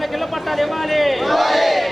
వాళ్ళకి ఇళ్ళ పట్టాలు ఇవ్వాలి.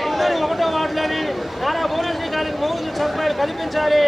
అందరూ ఒకటో వార్డులోని నారా భువనేశ్వరి గారికి మౌలిక సదుపాయాలు కల్పించాలి.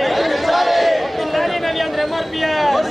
లాలి నవ్యాంధ్ర ఎంఆర్పిఎస్.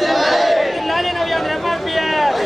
లాలి నవ్యాంధ్ర ఎంఆర్పిఎస్.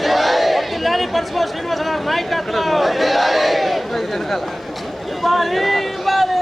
లాలి పరశుమ శ్రీనివాస నాయకత్వం. ఇవ్వాలి ఇవ్వాలి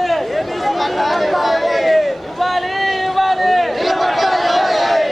ఇవ్వాలి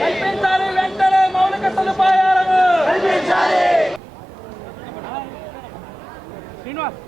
కల్పించాలి వెంటనే మౌలిక సదుపాయాలను కల్పించాలి శ్రీనివాస్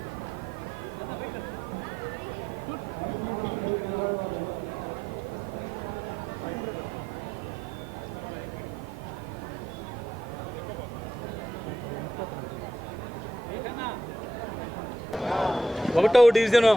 ఒకటవ డివిజన్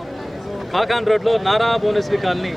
కాకాన్ రోడ్లో నారా భువనేశ్వరి కాలనీ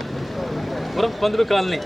పురం పందులు కాలనీ.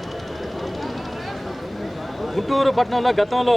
గుంటూరు పట్టణంలో గతంలో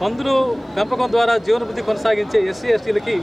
పందులు పెంపకం ద్వారా జీవనభృతి కొనసాగించే ఎస్సీ ఎస్టీలకి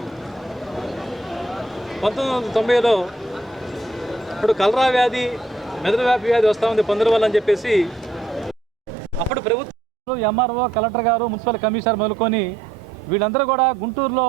పంతొమ్మిది వందల తొంభైలో ఇప్పుడు కలరా వ్యాధి మెదడు వ్యాపి వ్యాధి వస్తూ ఉంది పందుల వల్ల అని చెప్పేసి అప్పుడు ప్రభుత్వం ఎంఆర్ఓ కలెక్టర్ గారు మున్సిపల్ కమిషనర్ మొదలుకొని వీళ్ళందరూ కూడా గుంటూరులో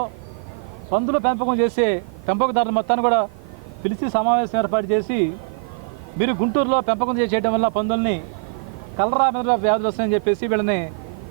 పందుల పెంపకం చేసే పెంపకదారుల మొత్తాన్ని కూడా పిలిచి సమావేశం ఏర్పాటు చేసి మీరు గుంటూరులో పెంపకం చేయడం వల్ల పందుల్ని కలరా మీద వ్యాధులు వస్తాయని చెప్పేసి వీళ్ళని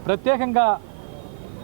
ప్రత్యేకంగా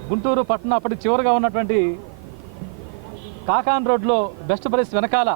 గుంటూరు పట్టణం అప్పటి చివరిగా ఉన్నటువంటి కాకాన్ రోడ్లో బెస్ట్ ప్రైస్ వెనకాల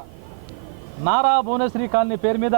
నారా భువనేశ్వరి కాలనీ పేరు మీద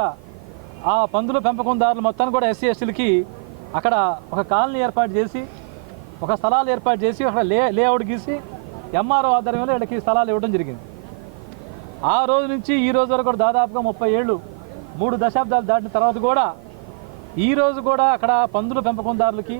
ఆ పందుల పెంపకందారులు మొత్తాన్ని కూడా ఎస్సీ ఎస్టీలకి అక్కడ ఒక కాలనీ ఏర్పాటు చేసి ఒక స్థలాలు ఏర్పాటు చేసి అక్కడ లే లేఅవుట్ గీసి ఎంఆర్ఓ ఆధ్వర్యంలో వీళ్ళకి స్థలాలు ఇవ్వడం జరిగింది. ఆ రోజు నుంచి ఈ రోజు వరకు కూడా దాదాపుగా ముప్పై ఏళ్ళు మూడు దశాబ్దాలు దాటిన తర్వాత కూడా ఈ రోజు కూడా అక్కడ పందుల పెంపకందారులకి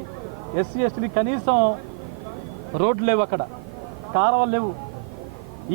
ఎస్సీ ఎస్టీలకి కనీసం రోడ్లు లేవు అక్కడ. కారవలు లేవు.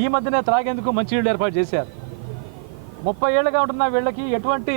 ఈ మధ్యనే త్రాగేందుకు మంచినీళ్ళు ఏర్పాటు చేశారు. ముప్పై ఏళ్ళుగా ఉంటున్న వీళ్ళకి ఎటువంటి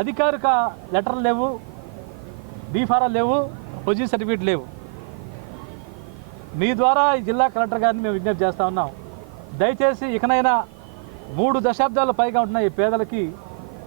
అధికారిక లెటర్లు లేవు బీఫారాలు లేవు పొజిషన్ సర్టిఫికేట్ లేవు. మీ ద్వారా ఈ జిల్లా కలెక్టర్ గారిని మేము విజ్ఞప్తి చేస్తూ ఉన్నాం. దయచేసి ఇకనైనా మూడు దశాబ్దాల పైగా ఉంటున్న ఈ పేదలకి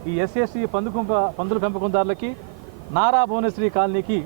ఈ ఎస్ఎస్సి పందుకుంప పందుల పెంపకందారులకి నారా భువనేశ్వరి కాలనీకి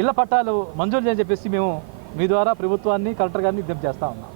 ఇళ్ళ పట్టాలు మంజూరు చేయని చెప్పేసి మేము మీ ద్వారా ప్రభుత్వాన్ని కలెక్టర్ గారిని విజ్ఞప్తి చేస్తా ఉన్నాం.